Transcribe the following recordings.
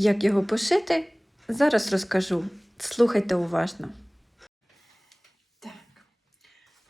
Як його пошити, зараз розкажу. Слухайте уважно. Так,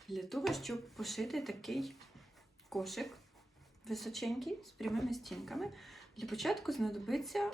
для того, щоб пошити такий кошик височенький з прямими стінками, для початку знадобиться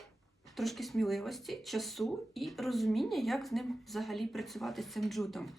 трошки сміливості, часу і розуміння, як з ним взагалі працювати з цим джутом.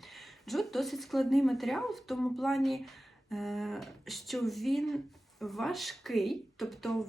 Джут досить складний матеріал в тому плані, е, що він важкий, тобто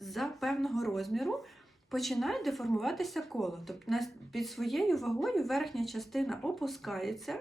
за певного розміру починає деформуватися коло. Тобто під своєю вагою верхня частина опускається,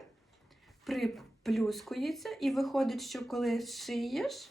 приплюскується, і виходить, що коли шиєш,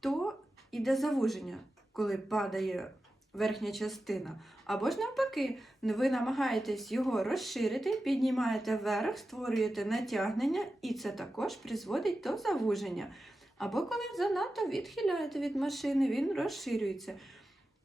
то йде завуження, коли падає верхня частина. Або ж навпаки, ви намагаєтесь його розширити, піднімаєте вверх, створюєте натягнення, і це також призводить до завуження. Або коли занадто відхиляєте від машини, він розширюється.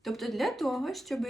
Тобто для того, щоб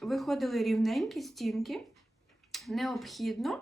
виходили рівненькі стінки, необхідно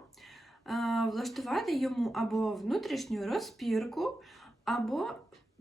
а, влаштувати йому або внутрішню розпірку, або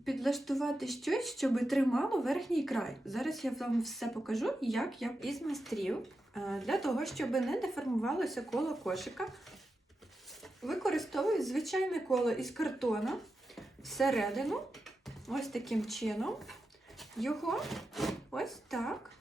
підлаштувати щось, щоб тримало верхній край. Зараз я вам все покажу, як я із майстрів. Е, Для того, щоб не деформувалося коло кошика, використовую звичайне коло із картона всередину, ось таким чином. Його ось так.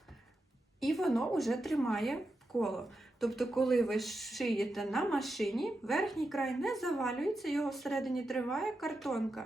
І воно вже тримає коло. Тобто, коли ви шиєте на машині, верхній край не завалюється, його всередині триває картонка.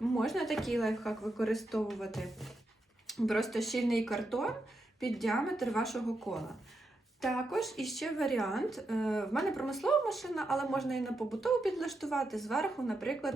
Можна такий лайфхак використовувати. Просто щільний картон під діаметр вашого кола. Також іще варіант. е, В мене промислова машина, але можна і на побутову підлаштувати. Зверху, наприклад,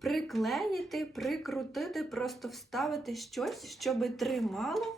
приклеїти, прикрутити, просто вставити щось, щоб тримало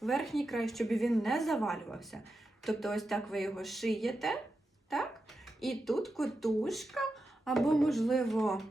верхній край, щоб він не завалювався. Тобто, ось так ви його шиєте, так? І тут котушка, або, можливо,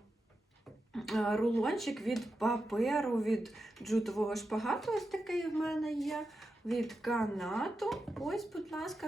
е, рулончик від паперу, від джутового шпагату, ось такий в мене є, від канату. Ось, будь ласка,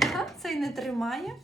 так, цей не тримає.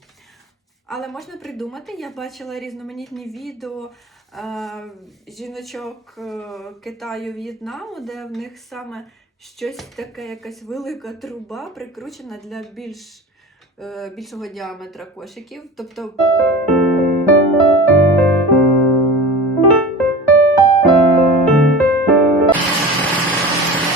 Але можна придумати, я бачила різноманітні відео е, жіночок е, Китаю, В'єтнаму, де в них саме щось таке, якась велика труба, прикручена для більш, е, більшого діаметра кошиків. Тобто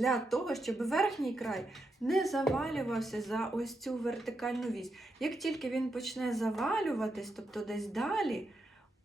для того, щоб верхній край не завалювався за ось цю вертикальну вісь. Як тільки він почне завалюватись, тобто десь далі,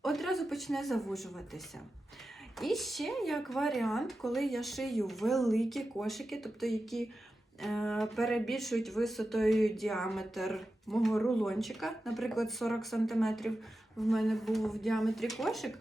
одразу почне завужуватися. І ще як варіант, коли я шию великі кошики, тобто які е, перебільшують висотою діаметр мого рулончика, наприклад, 40 см в мене був в діаметрі кошик,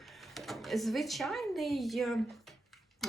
звичайний.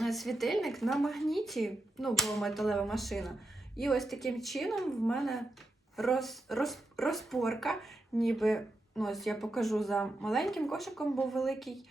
Е, світильник на магніті, ну, бо металева машина. І ось таким чином в мене роз, роз, розпорка, ніби, ну ось я покажу за маленьким кошиком, бо великий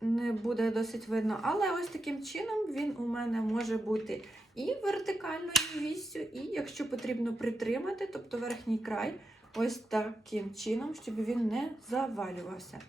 не буде досить видно. Але ось таким чином він у мене може бути і вертикальною віссю, і якщо потрібно притримати, тобто верхній край, ось таким чином, щоб він не завалювався.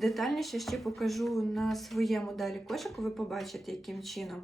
Детальніше ще покажу на своєму далі кошику, ви побачите, яким чином.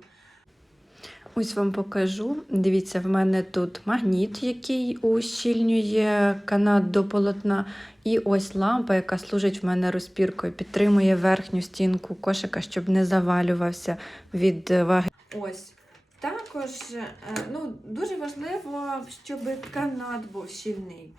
Ось вам покажу. Дивіться, в мене тут магніт, який ущільнює канат до полотна. І ось лампа, яка служить в мене розпіркою, підтримує верхню стінку кошика, щоб не завалювався від ваги. Ось. Також е, ну, дуже важливо, щоб канат був щільний.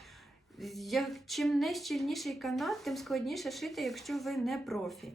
Чим не щільніший канат, тим складніше шити, якщо ви не профі.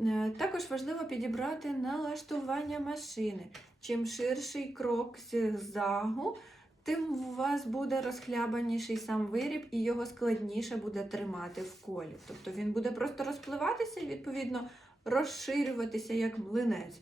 Е, Також важливо підібрати налаштування машини. Чим ширший крок зігзагу, тим у вас буде розхлябаніший сам виріб і його складніше буде тримати в колі. Тобто він буде просто розпливатися і, відповідно, розширюватися як млинець.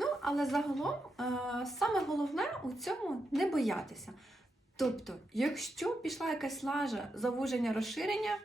Ну, але загалом, е, саме головне у цьому не боятися. Тобто, якщо пішла якась лажа завуження розширення,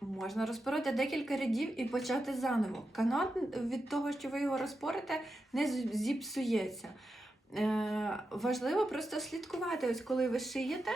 можна розпорити декілька рядів і почати заново. Канат від того, що ви його розпорите, не зіпсується. Е, важливо просто слідкувати, ось коли ви шиєте,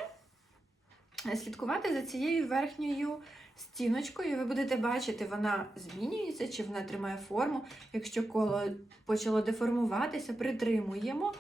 слідкувати за цією верхньою стіночкою, ви будете бачити, вона змінюється чи вона тримає форму. Якщо коло почало деформуватися, притримуємо.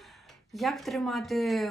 Як тримати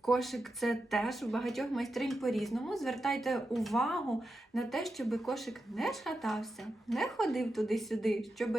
кошик, це теж у багатьох майстринь по-різному. Звертайте увагу на те, щоб кошик не шатався, не ходив туди-сюди, щоб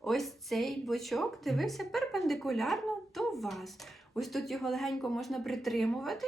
ось цей бочок дивився перпендикулярно до вас. Ось тут його легенько можна притримувати,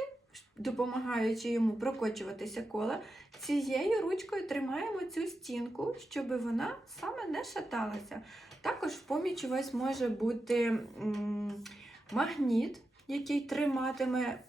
допомагаючи йому прокочуватися кола. Цією ручкою тримаємо цю стінку, щоб вона саме не шаталася. Також в поміч у вас може бути м, магніт, який триматиме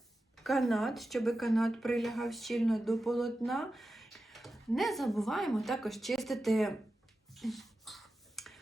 канат, щоб канат прилягав щільно до полотна. Не забуваємо також чистити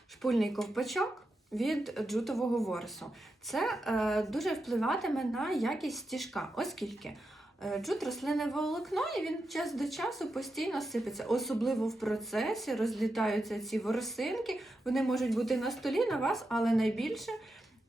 шпульний ковпачок від джутового ворсу. Це е, дуже впливатиме на якість стіжка, оскільки е, джут рослинне волокно, і він час до часу постійно сипеться, особливо в процесі розлітаються ці ворсинки. Вони можуть бути на столі на вас, але найбільше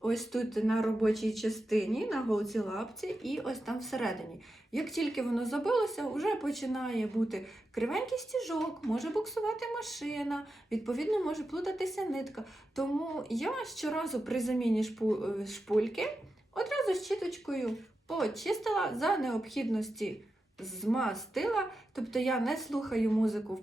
ось тут на робочій частині, на голці лапці, і ось там всередині. Як тільки воно забилося, вже починає бути кривенький стіжок, може буксувати машина, відповідно, може плутатися нитка. Тому я щоразу при заміні е, шпульки одразу щіточкою почистила за необхідності змастила. Тобто я не слухаю музику в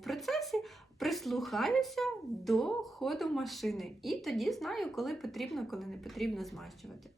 процесі, прислухаюся до ходу машини. І тоді знаю, коли потрібно, коли не потрібно змащувати.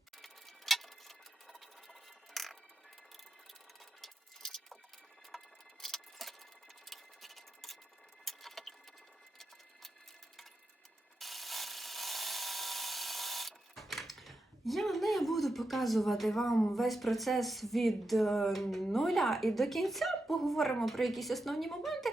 Я не буду показувати вам весь процес від е, нуля і до кінця. Поговоримо про якісь основні моменти,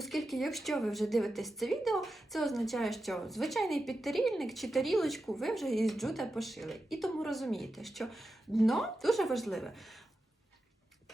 оскільки, якщо ви вже дивитесь це відео, це означає, що звичайний підтарільник чи тарілочку ви вже із джута пошили. І тому розумієте, що дно дуже важливе.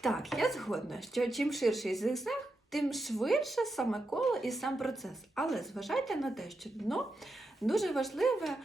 Так, я згодна, що чим ширший зигзаг, тим швидше саме коло і сам процес. Але зважайте на те, що дно дуже важливе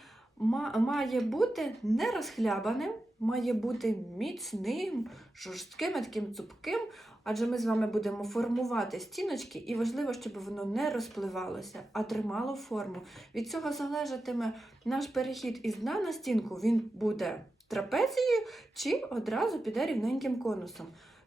має бути не розхлябаним, має бути міцним, жорстким, таким цупким. Адже ми з вами будемо формувати стіночки, і важливо, щоб воно не розпливалося, а тримало форму. Від цього залежатиме наш перехід із дна на стінку. Він буде трапецією чи одразу піде рівненьким конусом.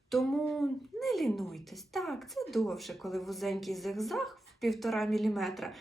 Тому не лінуйтесь. Так, це довше, коли вузенький зигзаг в півтора міліметра.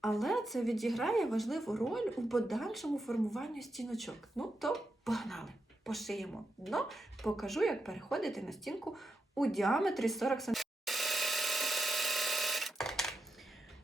Але це відіграє важливу роль у подальшому формуванні стіночок. Ну, то погнали, пошиємо дно, покажу, як переходити на стінку у діаметрі 40 см.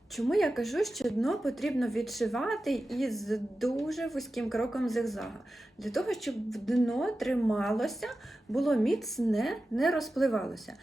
Чому я кажу, що дно потрібно відшивати із дуже вузьким кроком зигзага? Для того, щоб дно трималося, було міцне, не розпливалося.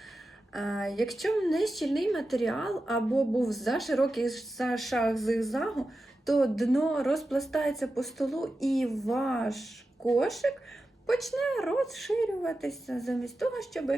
Е, Якщо не щільний матеріал або був за широкий шаг зигзагу, то дно розпластається по столу і ваш кошик почне розширюватися замість того, щоб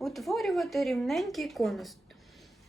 утворювати рівненький конус.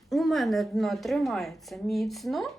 У мене дно тримається міцно,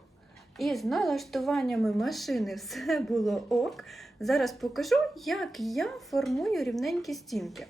і з налаштуваннями машини все було ок. Зараз покажу, як я формую рівненькі стінки.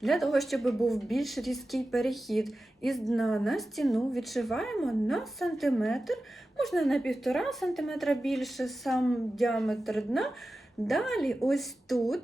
Для того, щоб був більш різкий перехід із дна на стіну, відшиваємо на сантиметр, можна на півтора сантиметра більше сам діаметр дна. Далі, ось тут,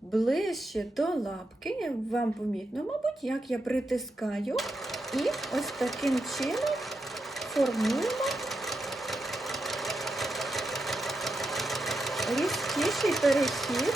ближче до лапки, вам помітно, мабуть, як я притискаю, і ось таким чином формуємо різкіший перехід.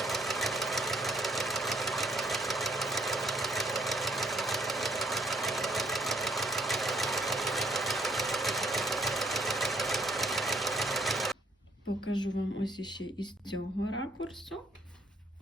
Покажу вам ось іще із цього ракурсу.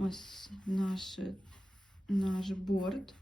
Ось наш, наш борт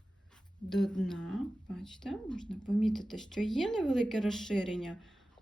до дна. Бачите, можна помітити, що є невелике розширення,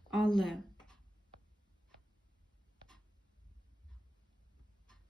але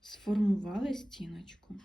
сформували стіночку.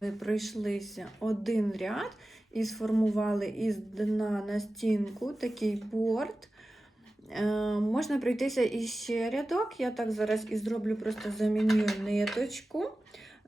Ви пройшлися один ряд і сформували із дна на стінку такий борт. Е, можна пройтися іще рядок. Я так зараз і зроблю, просто заміню ниточку.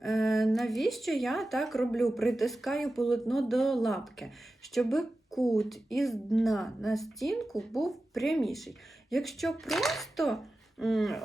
Е, навіщо я так роблю? Притискаю полотно до лапки, щоб кут із дна на стінку був пряміший. Якщо просто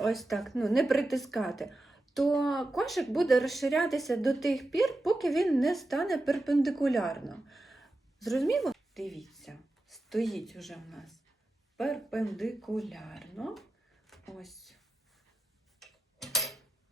ось так ну, не притискати, то кошик буде розширятися до тих пір, поки він не стане перпендикулярно. Зрозуміло? Дивіться, стоїть уже в нас перпендикулярно. Ось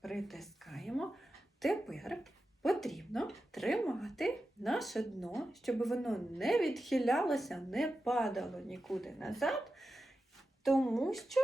притискаємо. Тепер потрібно тримати наше дно, щоб воно не відхилялося, не падало нікуди назад, тому що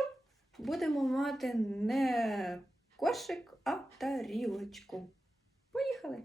будемо мати не кошик, а тарілочку. Поїхали!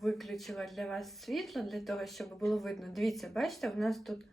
Виключила для вас світло для того, щоб було видно. Дивіться, бачите, в нас тут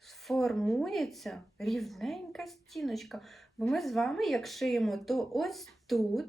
сформується рівненька стіночка. Бо ми з вами, як шиємо, то ось тут,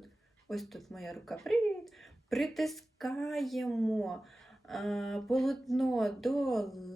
ось тут моя рука, привіт, притискаємо е, полотно до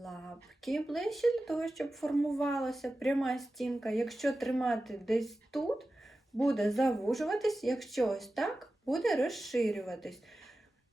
лапки ближче, для того, щоб формувалася пряма стінка. Якщо тримати десь тут, буде завужуватись, якщо ось так, буде розширюватись.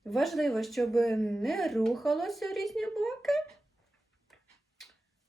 Важливо, щоб не рухалося різні боки.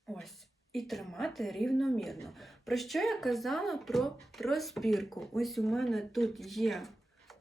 Ось. І тримати рівномірно. Про що я казала про розпірку? Ось у мене тут є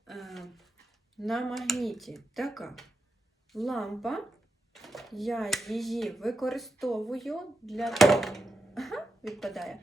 е, на магніті така лампа. Я її використовую для того. Ага, відпадає.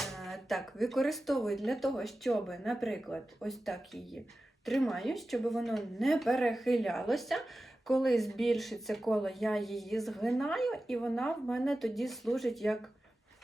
Е, так, використовую для того, щоб, наприклад, ось так її тримаю, щоб воно не перехилялося. Коли збільшиться коло, я її згинаю, і вона в мене тоді служить як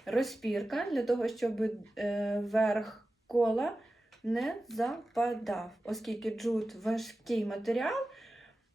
розпірка для того, щоб е, верх кола не западав. Оскільки джут важкий матеріал,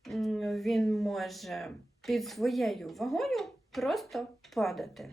він може під своєю вагою просто падати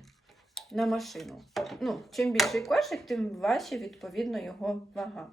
на машину. Ну, чим більший кошик, тим важче, відповідно, його вага.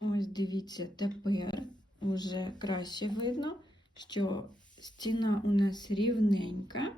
Ось дивіться, тепер уже краще видно, що стіна у нас рівненька,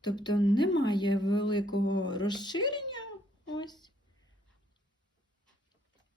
тобто немає великого розширення. Ось.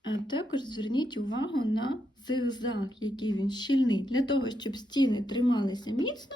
А також зверніть увагу на зигзаг, який він щільний, для того, щоб стіни трималися міцно,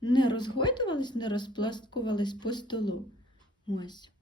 не розгойдувались, не розпласкувались по столу. Ось.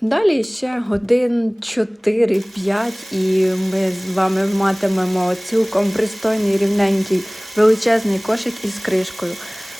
Далі ще годин 4-5, і ми з вами матимемо цілком пристойний, рівненький, величезний кошик із кришкою.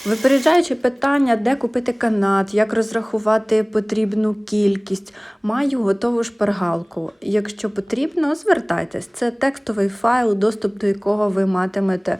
Випереджаючи питання, де купити канат, як розрахувати потрібну кількість, маю готову шпаргалку. Якщо потрібно, звертайтесь. Це текстовий файл, доступ до якого ви матимете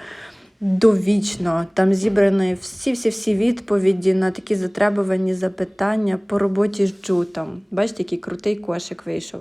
довічно. Там зібрані всі-всі-всі відповіді на такі затребувані запитання по роботі з джутом. Бачите, який крутий кошик вийшов.